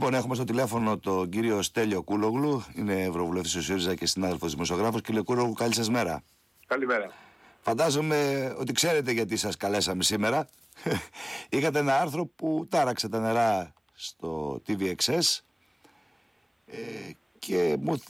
Λοιπόν, έχουμε στο τηλέφωνο τον κύριο Στέλιο Κούλογλου, είναι ευρωβουλευτής του ΣΥΡΙΖΑ και συνάδελφος δημοσιογράφος. Κύριε Κούλογλου, καλή σας μέρα. Καλημέρα. Φαντάζομαι ότι ξέρετε γιατί σας καλέσαμε σήμερα. Είχατε ένα άρθρο που τάραξε τα νερά στο TVXS ε, και μου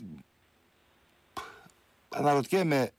αναρωτιέμαι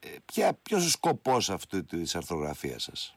ε, ποια, ποιος ο σκοπός αυτού της αρθρογραφίας σας;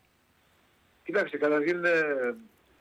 Κοιτάξτε, καταρχήν ε,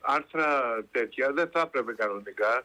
άρθρα τέτοια δεν θα έπρεπε κανονικά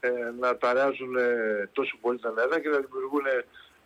ε, να ταράζουν ε, τόσο πολύ τα νερά και να δημιουργούν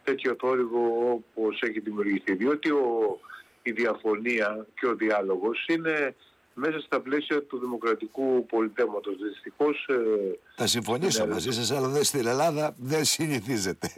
τέτοιο θόρυβο όπως έχει δημιουργηθεί. Διότι ο, η διαφωνία και ο διάλογος είναι μέσα στα πλαίσια του δημοκρατικού πολιτεύματος. Δυστυχώς... Ε, θα συμφωνήσω μαζί σας, αλλά δεν στην Ελλάδα δεν συνηθίζεται.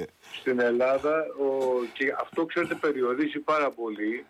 Στην Ελλάδα ο, και αυτό ξέρετε περιορίζει πάρα πολύ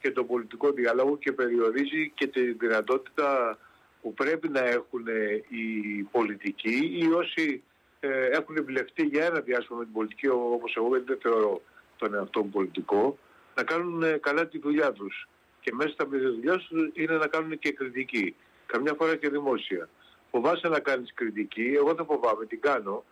και το πολιτικό διάλογο και περιορίζει και τη δυνατότητα που πρέπει να έχουν οι πολιτικοί ή όσοι ε, έχουν εμπλευτεί για ένα διάστημα με την πολιτική όπως εγώ δεν θεωρώ τον εαυτό μου πολιτικό να κάνουν ε, καλά τη δουλειά τους και μέσα στα πλαίσια δουλειάς τους είναι να κάνουν και κριτική. Καμιά φορά και δημόσια. Φοβάσαι να κάνεις κριτική, εγώ δεν φοβάμαι, την κάνω,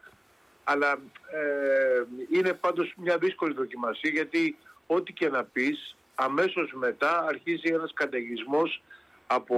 αλλά ε, είναι πάντως μια δύσκολη δοκιμασία γιατί ό,τι και να πεις αμέσως μετά αρχίζει ένας καταιγισμός από,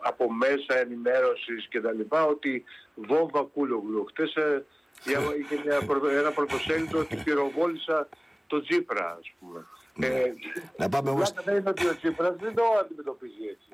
από μέσα ενημέρωσης και τα λοιπά ότι βόμβα κούλογλου. Χτες ε, είχε μια, ένα πρωτοσέλιδο ότι πυροβόλησα το Τζίπρα ας πούμε. Ναι. Ε, να πάμε όμως... Δεν είναι ότι ο Τσίπρας δεν το αντιμετωπίζει έτσι.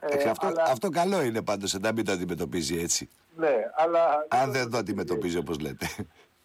Ε, αυτό, αλλά... αυτό καλό είναι πάντως να μην το αντιμετωπίζει έτσι. Ναι, αλλά... Αν δεν το αντιμετωπίζει όπως λέτε.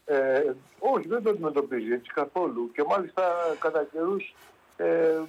Ε, όχι, δεν το αντιμετωπίζει έτσι καθόλου. Και μάλιστα κατά καιρούς ε,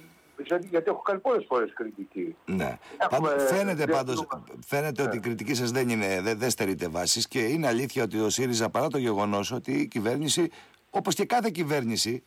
γιατί έχω κάνει πολλές φορές κριτική. Ναι. Έχουμε... Φαίνεται πάντως, φαίνεται ότι η ναι. κριτική σας δεν, είναι, δεν, δεν στερείται βάσης και είναι αλήθεια ότι ο ΣΥΡΙΖΑ παρά το γεγονός ότι η κυβέρνηση, όπως και κάθε κυβέρνηση,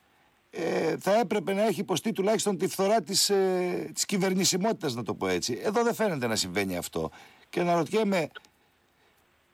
ε, θα έπρεπε να έχει υποστεί τουλάχιστον τη φθορά της, ε, της κυβερνησιμότητας να το πω έτσι. Εδώ δεν φαίνεται να συμβαίνει αυτό. Και να ρωτιέμαι,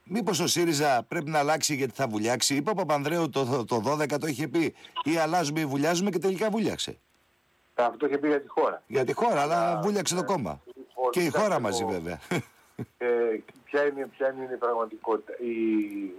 μήπως ο ΣΥΡΙΖΑ πρέπει να αλλάξει γιατί θα βουλιάξει; Είπε ο Παπανδρέου το, το 12 το είχε πει ή αλλάζουμε ή βουλιάζουμε και τελικά βουλιάξε. Αυτό είχε πει για τη χώρα. Για τη χώρα, αλλά βούλιαξε το κόμμα. Λοιπόν, και η χώρα μαζί βέβαια. Ε, ποια, είναι, ποια είναι η πραγματικότητα. Η,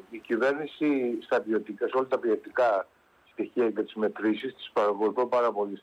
η κυβέρνηση στα ποιοτικά, σε όλα τα ποιοτικά στοιχεία και τις μετρήσεις, τις παρακολουθώ πάρα πολύ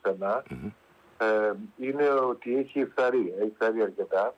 ε, είναι ότι έχει φθαρεί, έχει φθαρεί αρκετά,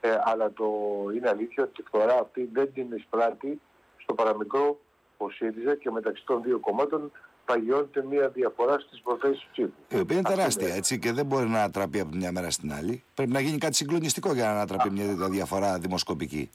ε, αλλά το είναι αλήθεια ότι η φθορά αυτή δεν την εισπράττει στο παραμικρό ο ΣΥΡΙΖΑ και μεταξύ των δύο κομμάτων παγιώνεται μια διαφορά στις προθέσεις ψήφου. Η οποία είναι τεράστια έτσι και δεν μπορεί να ανατραπεί από τη μια μέρα στην άλλη. Πρέπει να γίνει κάτι συγκλονιστικό για να ανατραπεί μια διαφορά δημοσκοπική.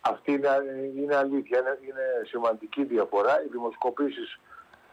Αυτή είναι, είναι αλήθεια, είναι, είναι σημαντική διαφορά. Οι δημοσκοπήσεις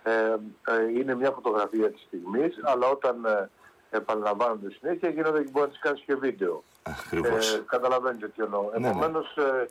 ε, ε, είναι μια φωτογραφία της στιγμής, αλλά όταν ε, επαναλαμβάνονται συνέχεια γίνονται και μπορεί να τις κάνεις και βίντεο. Ακριβώς. Ε, καταλαβαίνετε τι εννοώ. Ναι, ναι. Επομένως, ε,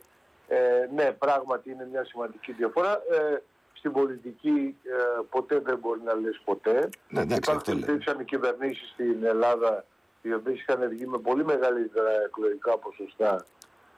ε, ναι, πράγματι είναι μια σημαντική διαφορά. Ε, στην πολιτική ε, ποτέ δεν μπορεί να λες ποτέ. Ναι, Υπάρχουν υπήρξαν κυβερνήσεις στην Ελλάδα οι οποίες είχαν βγει με πολύ μεγαλύτερα εκλογικά ποσοστά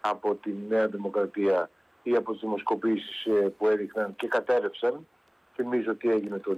από τη Νέα Δημοκρατία ή από τις δημοσκοπήσεις που έδειχναν και κατέρευσαν θυμίζω ότι έγινε το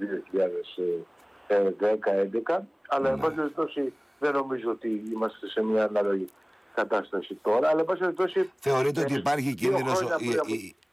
2010-2011, αλλά εν ναι. πάση περιπτώσει δεν νομίζω ότι είμαστε σε μια ανάλογη κατάσταση τώρα, αλλά εν πάση περιπτώσει... Θεωρείτε ότι υπάρχει κίνδυνος,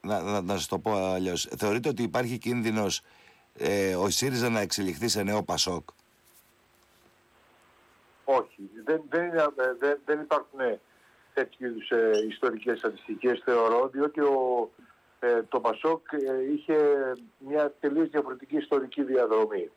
να, να, να σας το πω αλλιώς. θεωρείτε ότι υπάρχει κίνδυνος ε, ο ΣΥΡΙΖΑ να εξελιχθεί σε νέο ΠΑΣΟΚ; Όχι, δεν, δεν, ε, δεν, δεν υπάρχουν τέτοιου ε, ιστορικές στατιστικές θεωρώ, διότι ο, ε, το Πασόκ ε, είχε μια τελείως διαφορετική ιστορική διαδρομή.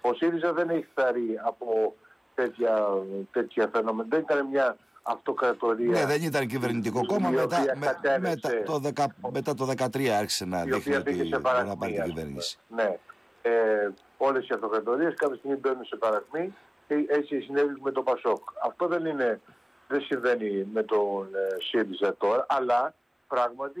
Ο ΣΥΡΙΖΑ δεν έχει φτάρει από τέτοια, τέτοια φαινόμενα. Δεν ήταν μια αυτοκρατορία. Ναι, δεν ήταν κυβερνητικό κόμμα. Μετά, με, μετά, το 10, μετά το 2013 άρχισε να δείχνει ότι μπορεί να πάρει την κυβέρνηση. Ναι. Ε, όλες οι αυτοκρατορίες κάποια στιγμή μπαίνουν σε παρακμή και έτσι συνέβη με το Πασόκ. Αυτό δεν, είναι, δεν συμβαίνει με τον ε, ΣΥΡΙΖΑ τώρα, αλλά πράγματι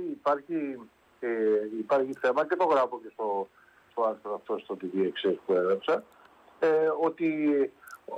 υπάρχει, ε, υπάρχει θέμα και το γράφω και στο, στο άρθρο αυτό στο TV που έγραψα ε, ότι,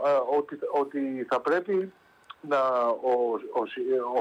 ε, ότι, ότι θα πρέπει να, ο, ο,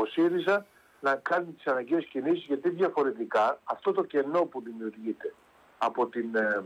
ο ΣΥΡΙΖΑ να κάνει τις αναγκαίες κινήσεις γιατί διαφορετικά αυτό το κενό που δημιουργείται από, την, ε,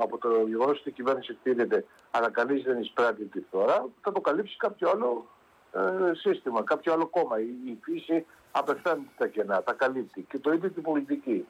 από το γεγονός ότι η κυβέρνηση εκτείνεται αλλά κανείς δεν εισπράττει τη φορά θα το καλύψει κάποιο άλλο ε, σύστημα, κάποιο άλλο κόμμα. Η, η φύση απευθύνεται τα κενά, τα καλύπτει και το ίδιο και η πολιτική.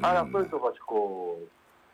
Άρα αυτό είναι το βασικό,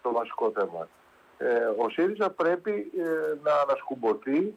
το βασικό θέμα. Ε, ο ΣΥΡΙΖΑ πρέπει ε, να ανασκουμποθεί, ε,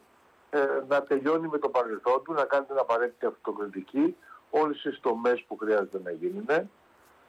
να τελειώνει με το παρελθόν του, να κάνει την απαραίτητη αυτοκριτική, όλες τις τομές που χρειάζεται να γίνουν.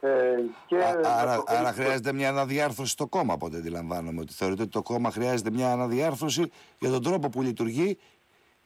Ε, και άρα, άρα χρειάζεται μια αναδιάρθρωση στο κόμμα, από ό,τι αντιλαμβάνομαι. Ότι θεωρείτε ότι το κόμμα χρειάζεται μια αναδιάρθρωση για τον τρόπο που λειτουργεί,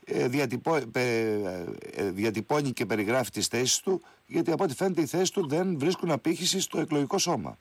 ε, διατυπώ, ε, διατυπώνει και περιγράφει τις θέσεις του, γιατί από ό,τι φαίνεται οι θέσεις του δεν βρίσκουν απήχηση στο εκλογικό σώμα.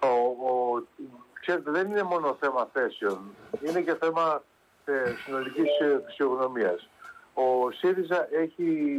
Ο, ο, ξέρετε, δεν είναι μόνο θέμα θέσεων, είναι και θέμα ε, συνολικής φυσιογνωμίας ο ΣΥΡΙΖΑ έχει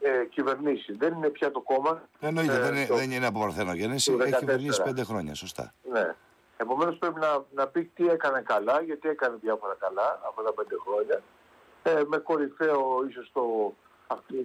ε, κυβερνήσει. Δεν είναι πια το κόμμα. Εννοείται, ε, δεν, είναι, δεν είναι από παρθενογέννηση. Έχει κυβερνήσει πέντε χρόνια, σωστά. Ναι. Επομένως πρέπει να, να πει τι έκανε καλά, γιατί έκανε διάφορα καλά από τα πέντε χρόνια. Ε, με κορυφαίο ίσως το,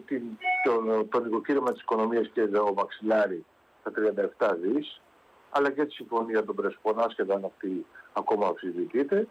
την, το, το νοικοκύρεμα της οικονομίας και το μαξιλάρι τα 37 δις, αλλά και τη συμφωνία των Πρεσπών, άσχετα αν αυτή ακόμα αμφισβητείται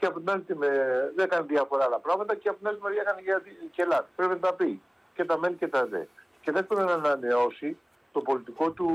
και από την άλλη με... δεν έκανε διάφορα άλλα πράγματα και από την άλλη μεριά έκανε και λάθη. Πρέπει να τα πει και τα μεν και τα δε. Και δεν πρέπει να ανανεώσει το πολιτικό του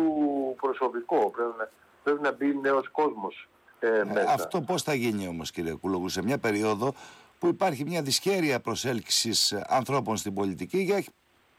προσωπικό. Πρέπει να, πρέπει να μπει νέος κόσμος ε, ε, μέσα. Αυτό πώς θα γίνει όμως, κύριε Κούλογου, σε μια περίοδο που υπάρχει μια δυσχέρεια προσέλκυσης ανθρώπων στην πολιτική για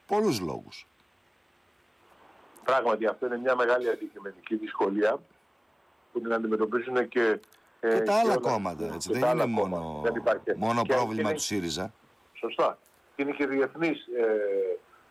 πολλούς λόγους. Πράγματι, αυτό είναι μια μεγάλη αντικειμενική δυσκολία που την αντιμετωπίζουν και και τα άλλα κόμματα, έτσι. Δεν είναι μόνο, μόνο πρόβλημα του ΣΥΡΙΖΑ. Σωστά. Είναι και διεθνής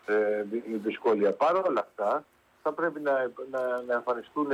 ε, ε, δυσκολία. Παρ' όλα αυτά, θα πρέπει να, να, να εμφανιστούν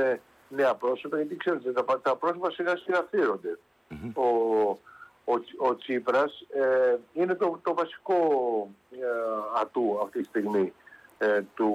νέα πρόσωπα, γιατί ξέρετε, τα, τα πρόσωπα σιγά σιγά Ο, ο, ο Τσίπρας ε, είναι το, το βασικό ε, ατού αυτή τη στιγμή ε, του,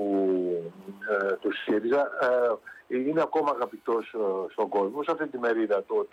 ε, του ΣΥΡΙΖΑ είναι ακόμα αγαπητός ε, στον κόσμο σε αυτή τη μερίδα το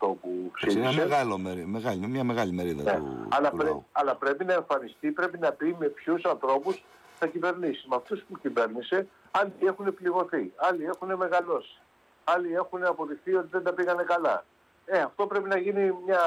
32% που ψήφισε. Είναι μεγάλο, μεγάλη, μια μεγάλη μερίδα ναι. του, αλλά, πρέ, αλλά πρέπει να εμφανιστεί, πρέπει να πει με ποιους ανθρώπους θα κυβερνήσει. Με αυτούς που κυβέρνησε, άλλοι έχουν πληγωθεί, άλλοι έχουν μεγαλώσει, άλλοι έχουν αποδειχθεί ότι δεν τα πήγανε καλά. Ε, αυτό πρέπει να γίνει μια,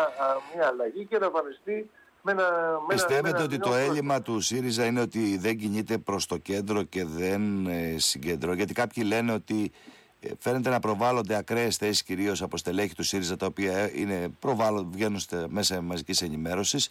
μια αλλαγή και να εμφανιστεί με ένα, Πιστεύετε ότι το έλλειμμα του ΣΥΡΙΖΑ είναι ότι δεν κινείται προς το κέντρο και δεν ε, συγκεντρώ. Γιατί κάποιοι λένε ότι ε, φαίνεται να προβάλλονται ακραίες θέσεις κυρίως από στελέχη του ΣΥΡΙΖΑ τα οποία ε, είναι προβάλλον, βγαίνουν μέσα μαζικής ενημέρωσης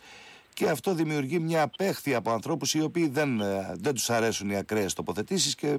και αυτό δημιουργεί μια απέχθεια από ανθρώπους οι οποίοι δεν, ε, δεν τους αρέσουν οι ακραίες τοποθετήσεις και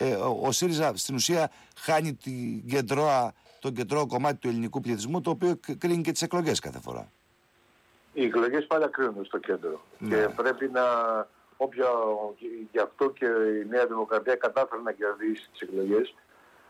ο, ο ΣΥΡΙΖΑ στην ουσία χάνει την κεντρώα, τον κεντρό κομμάτι του ελληνικού πληθυσμού το οποίο κρίνει και τις εκλογές κάθε φορά. Οι εκλογές πάντα κρίνουν στο κέντρο. Ναι. Και πρέπει να. Όποια, γι' αυτό και η Νέα Δημοκρατία κατάφερε να κερδίσει τις εκλογές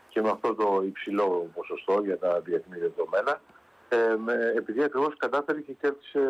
και με αυτό το υψηλό ποσοστό για τα διεθνή δεδομένα. Ε, με, επειδή ακριβώς κατάφερε και κέρδισε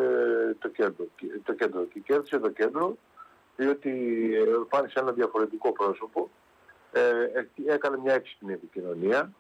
το κέντρο. το κέντρο. Και κέρδισε το κέντρο διότι εμφάνισε ένα διαφορετικό πρόσωπο. Ε, έκανε μια έξυπνη επικοινωνία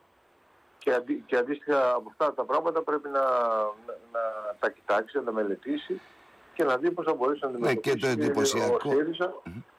και, αντί, και αντίστοιχα από αυτά τα πράγματα πρέπει να, να, να τα κοιτάξει, να τα μελετήσει και να δει πώς θα μπορέσει να αντιμετωπίσει ναι, και το εντυπωσιακό.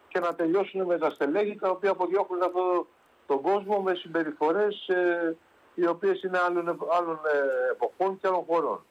και να τελειώσουν με τα στελέχη τα οποία αποδιώκουν αυτό τον κόσμο με συμπεριφορές ε, οι οποίες είναι άλλων, άλλων ε, εποχών και άλλων χωρών.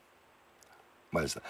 Μάλιστα.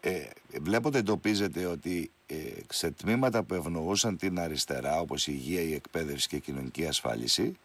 Ε, βλέπω ότι εντοπίζεται ότι ε, σε τμήματα που ευνοούσαν την αριστερά όπως η υγεία, η εκπαίδευση και η κοινωνική ασφάλιση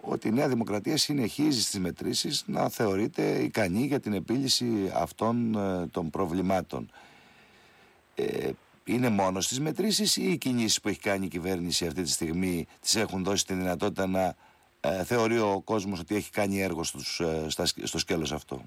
ότι η Νέα Δημοκρατία συνεχίζει στις μετρήσεις να θεωρείται ικανή για την επίλυση αυτών ε, των προβλημάτων. Ε, είναι μόνο στις μετρήσεις ή οι κινήσεις που έχει κάνει η κυβέρνηση αυτή τη στιγμή τις έχουν δώσει τη δυνατότητα να ε, θεωρεί ο κόσμος ότι έχει κάνει έργο στους, ε, στο σκέλος αυτό;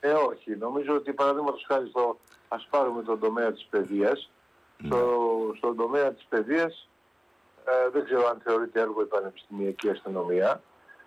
Ε, όχι. Νομίζω ότι παραδείγματος χάρη στο, ας πάρουμε τον τομέα της παιδείας. Ναι. Στο, στον τομέα της παιδείας ε, δεν ξέρω αν θεωρείται έργο η πανεπιστημιακή αστυνομία,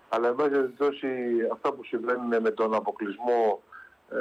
αλλά εν πάση περιπτώσει αυτά που συμβαίνουν με τον αποκλεισμό ε,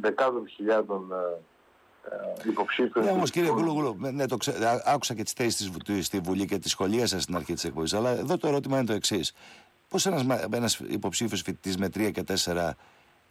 δεκάδων χιλιάδων ε, ε υποψήφιων. Ναι, όμως κύριε Γκουλουγλου, ναι, το ξέ, άκουσα και τις θέσεις στη Βουλή και τη σχολεία σας στην αρχή της εκπομπής. Αλλά εδώ το ερώτημα είναι το εξής. Πώς ένας ένας υποψήφιος φοιτητής με 3 και 4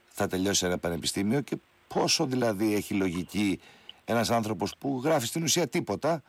θα τελειώσει ένα πανεπιστήμιο και πόσο δηλαδή έχει λογική ένας άνθρωπος που γράφει στην ουσία τίποτα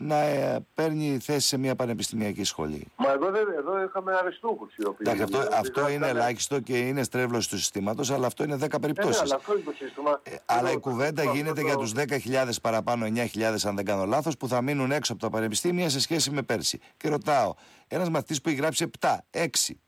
να ε, παίρνει θέση σε μια πανεπιστημιακή σχολή. Μα εδώ, εδώ είχαμε αριστούχους οι οποίοι... αυτό, αυτό είναι ελάχιστο και είναι στρέβλωση του συστήματος, αλλά αυτό είναι 10 περιπτώσεις. Ε, αλλά αυτό είναι το σύστημα. Ε, αλλά η κουβέντα γίνεται για τους 10.000 παραπάνω, 9.000 αν δεν κάνω λάθος, που θα μείνουν έξω από τα πανεπιστήμια σε σχέση με πέρσι. Και ρωτάω, ένας μαθητής που έχει γράψει 7, 6,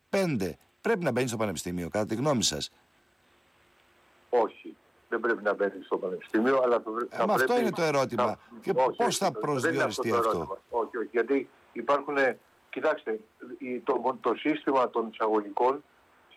5, πρέπει να μπαίνει στο πανεπιστήμιο, κατά τη γνώμη σας; Όχι δεν πρέπει να μπαίνει στο πανεπιστήμιο, αλλά θα ε, πρέπει... Αυτό είναι το ερώτημα. Να... Και πώς θα προσδιοριστεί αυτό. αυτό; Όχι, όχι, γιατί υπάρχουν... Κοιτάξτε, το, το σύστημα των εισαγωγικών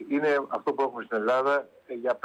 είναι αυτό που έχουμε στην Ελλάδα ε, για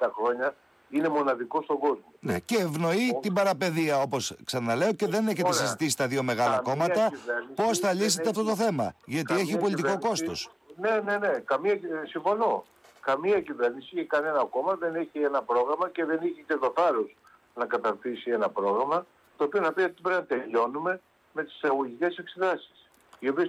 50-60 χρόνια. Είναι μοναδικό στον κόσμο. Ναι, και ευνοεί την παραπαιδεία, όπως ξαναλέω, και δεν έχετε Ωραία. συζητήσει τα δύο μεγάλα κόμματα πώς θα λύσετε αυτό το θέμα; Γιατί έχει πολιτικό κόστος. Ναι, ναι, ναι. Καμία... Συμφωνώ καμία κυβέρνηση ή κανένα κόμμα δεν έχει ένα πρόγραμμα και δεν έχει και το θάρρος να καταρτήσει ένα πρόγραμμα το οποίο να πει ότι πρέπει να τελειώνουμε με τις εισαγωγικές εξετάσεις. Οι οποίες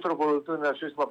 τροπολογούν ένα σύστημα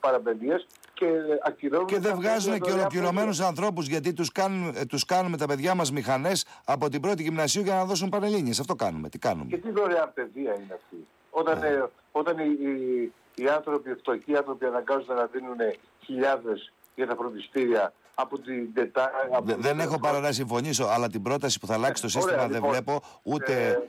παραπεντία και ακυρώνουν. Και δεν βγάζουν και ολοκληρωμένους ανθρώπους γιατί τους κάνουν, τους κάνουμε τα παιδιά μας μηχανές από την πρώτη γυμνασίου για να δώσουν πανελίνε. Αυτό κάνουμε. Τι κάνουμε; Και τι δωρεάν παιδεία είναι αυτή; Όταν, yeah. Ναι. ε, όταν οι, οι, οι άνθρωποι, οι φτωχοί άνθρωποι αναγκάζονται να δίνουν χιλιάδες για τα φροντιστήρια από την Τετάρτη. Δεν έχω παρά να συμφωνήσω, αλλά την πρόταση που θα αλλάξει το ε, σύστημα δεν λοιπόν, βλέπω ούτε.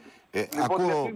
Ε, ε, λοιπόν, ακούω...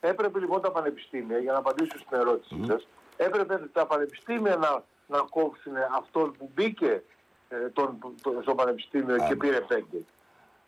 Ε, έπρεπε λοιπόν τα πανεπιστήμια, για να απαντήσω στην ερώτησή mm. σας, έπρεπε τα πανεπιστήμια να, να κόψουν αυτόν που μπήκε ε, τον, το, στο πανεπιστήμιο και πήρε πέντε.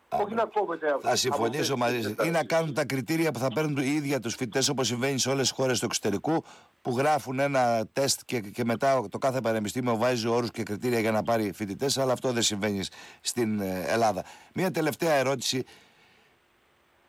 Όχι να κόβεται Θα συμφωνήσω μαζί σας. Ή να κάνουν τα κριτήρια που θα παίρνουν οι ίδια τους φοιτητές όπως συμβαίνει σε όλες τις χώρες του εξωτερικού που γράφουν ένα τεστ και, και μετά το κάθε πανεπιστήμιο βάζει όρους και κριτήρια για να πάρει φοιτητές. Αλλά αυτό δεν συμβαίνει στην ε, Ελλάδα. Μία τελευταία ερώτηση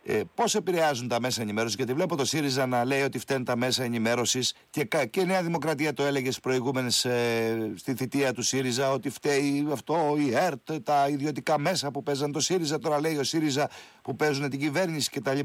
ε, Πώς επηρεάζουν τα μέσα ενημέρωσης, Γιατί βλέπω το ΣΥΡΙΖΑ να λέει ότι φταίνουν τα μέσα ενημέρωσης και, και η Νέα Δημοκρατία το έλεγε στις προηγούμενες ε, στη θητεία του ΣΥΡΙΖΑ ότι φταίει αυτό η ΕΡΤ, τα ιδιωτικά μέσα που παίζαν το ΣΥΡΙΖΑ. Τώρα λέει ο ΣΥΡΙΖΑ που παίζουν την κυβέρνηση κτλ.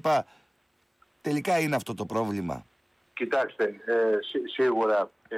Τελικά είναι αυτό το πρόβλημα. Κοιτάξτε, ε, σίγουρα ε,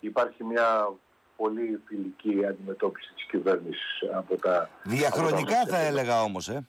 υπάρχει μια πολύ φιλική αντιμετώπιση της κυβέρνησης από τα... Διαχρονικά θα έλεγα όμως, ε.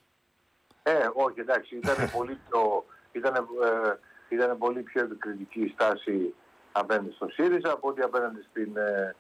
Ε, όχι, εντάξει, ήταν πολύ πιο, ήταν, ε, ήταν πολύ πιο επικριτική η στάση απέναντι στο ΣΥΡΙΖΑ από ότι απέναντι στην, ε,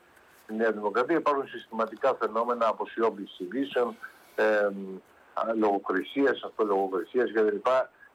Νέα Δημοκρατία. Υπάρχουν συστηματικά φαινόμενα αποσιώπησης ειδήσεων, ε, λογοκρισίας, αυτολογοκρισίας κλπ.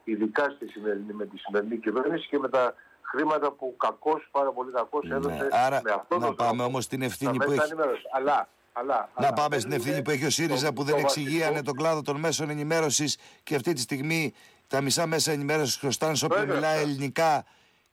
Ειδικά στη σημερινή, με τη σημερινή κυβέρνηση και με τα χρήματα που κακώς, πάρα πολύ κακώς ναι, έδωσε άρα, με αυτό να πάμε όμως στην ευθύνη που έχει... Αλλά αλλά, να πάμε στην ευθύνη που έχει ο ΣΥΡΙΖΑ που δεν εξηγείανε τον κλάδο των μέσων ενημέρωσης και αυτή τη στιγμή τα μισά μέσα ενημέρωσης χρωστάνε σε όποιον μιλάει ελληνικά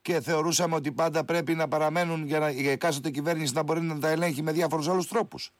και θεωρούσαμε ότι πάντα πρέπει να παραμένουν για να η εκάστοτε κυβέρνηση να μπορεί να τα ελέγχει με διάφορους άλλους τρόπους.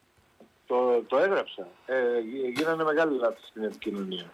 Το, το έγραψα. Ε, γίνανε μεγάλη λάθη στην επικοινωνία.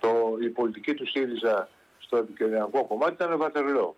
Το, η πολιτική του ΣΥΡΙΖΑ στο επικοινωνιακό κομμάτι ήταν βατερλό.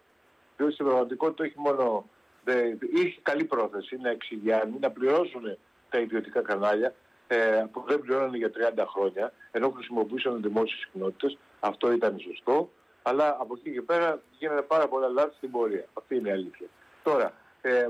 Διότι στην πραγματικότητα έχει μόνο. Δε, είχε καλή πρόθεση να εξηγιάνει, να πληρώσουν τα ιδιωτικά κανάλια ε, που δεν πληρώνανε για 30 χρόνια, ενώ χρησιμοποιούσαν δημόσιες κοινότητες. Αυτό ήταν σωστό. Αλλά από εκεί και πέρα γίνανε πάρα πολλά λάθη στην πορεία. Αυτή είναι η αλήθεια. Τώρα, ε,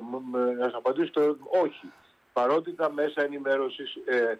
να σας απαντήσω το όχι. Παρότι τα μέσα ενημέρωσης ε,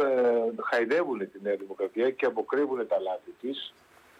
ε, χαϊδεύουν την Νέα Δημοκρατία και αποκρύβουν τα λάθη της,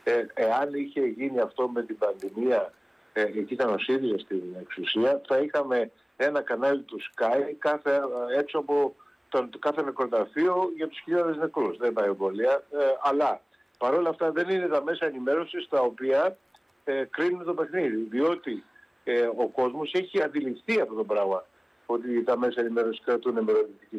ε, εάν είχε γίνει αυτό με την πανδημία, ε, εκεί ήταν ο ΣΥΡΙΖΑ στην εξουσία, θα είχαμε ένα κανάλι του Sky κάθε, έξω από το, κάθε νεκροταφείο για τους χιλιάδες νεκρούς. Δεν πάει εμβολία. Ε, αλλά παρόλα αυτά δεν είναι τα μέσα ενημέρωσης τα οποία ε, κρίνουν το παιχνίδι. Διότι ε, ο κόσμος έχει αντιληφθεί αυτό το πράγμα ότι τα μέσα ενημέρωσης κρατούν μεροδυτική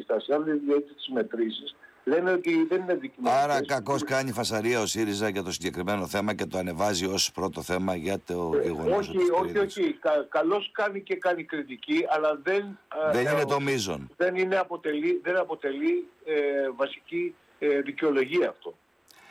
στάση. Αν δεν διότι τις μετρήσεις λένε ότι δεν είναι δικαιωμένο. Άρα κακώς κάνει φασαρία ο ΣΥΡΙΖΑ για το συγκεκριμένο θέμα και το ανεβάζει ως πρώτο θέμα για το ε, γεγονός. όχι, όχι, όχι. Κα, Καλώς κάνει και κάνει κριτική, αλλά δεν. Δεν ε, είναι το μείζον. Δεν, είναι αποτελεί, δεν αποτελεί ε, βασική ε, δικαιολογία αυτό.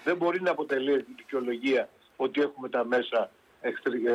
Δεν μπορεί να αποτελεί δικαιολογία ότι έχουμε τα μέσα ε,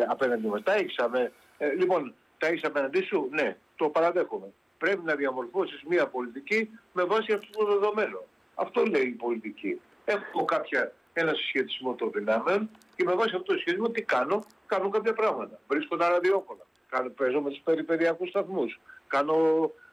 απέναντι μας. Τα ήξαμε. λοιπόν, τα έχεις απέναντί σου, ναι, το παραδέχομαι. Πρέπει να διαμορφώσεις μια πολιτική με βάση αυτό το δεδομένο. Αυτό λέει η πολιτική. Έχω κάποια, ένα συσχετισμό των δυνάμεων και με βάση αυτό το συσχετισμό τι κάνω, κάνω κάποια πράγματα. Βρίσκω τα ραδιόφωνα, κάνω, παίζω με τους περιφερειακούς σταθμούς, κάνω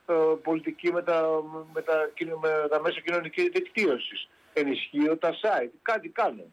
ε, πολιτική με τα, με, τα, με τα μέσα κοινωνικής δικτύωσης, ενισχύω τα site, κάτι κάνω.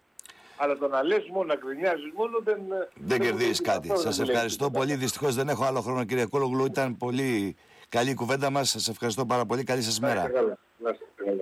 Αλλά το να λες μόνο, να κρινιάζεις μόνο δεν... Δεν κερδίζεις κάτι. Σας ευχαριστώ πολύ. Δυστυχώς δεν έχω άλλο χρόνο κύριε Κόλογλου. Ήταν πολύ καλή η κουβέντα μας. Σας ευχαριστώ πάρα πολύ. Καλή σας μέρα. Καλά. Να είστε καλά. Γεια σας.